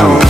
sound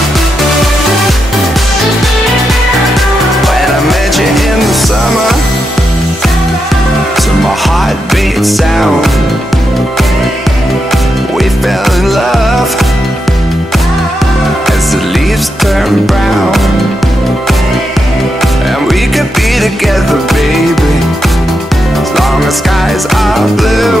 the skies are blue.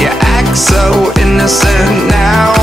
You act so innocent now.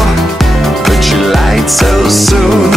But you lied so soon.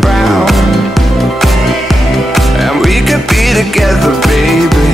brown. And we could be together, baby,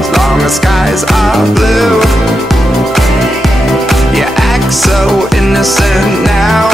as long as skies are blue. You act so innocent now,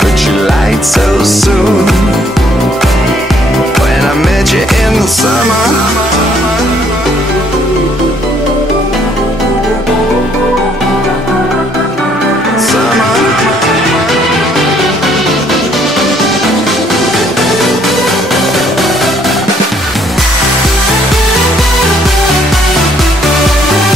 but you lied so soon. When I met you in the summer.